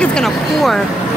like it's gonna pour.